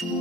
Sometimes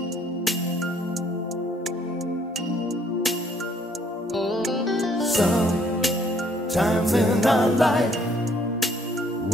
in our life,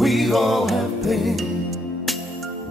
we all have pain,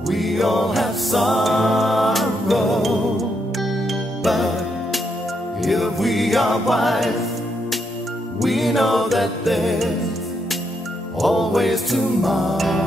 we all have sorrow. But if we are wise, we know that there's always tomorrow.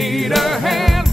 Need a hand.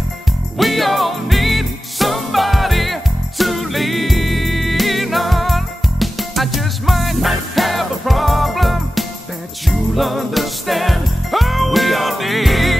We all need somebody to lean on. I just might have a problem that you'll understand. Oh, we all need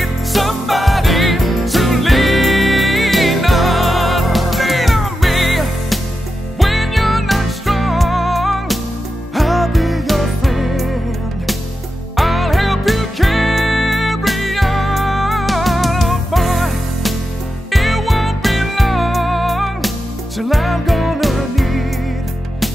Till I'm gonna need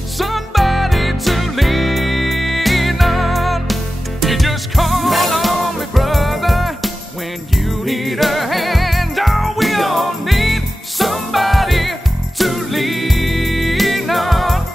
somebody to lean on. You just call on me, brother, when you need a hand. Oh, we all need somebody to lean on.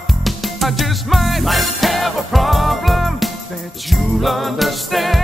I just might have a problem that you'll understand.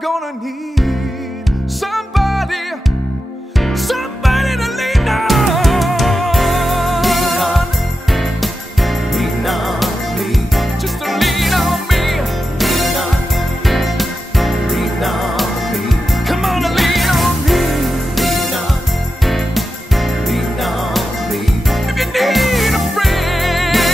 Gonna need.